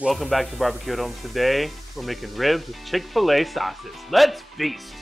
Welcome back to Barbecue at Home. Today, we're making ribs with Chick fil A sauces. Let's feast!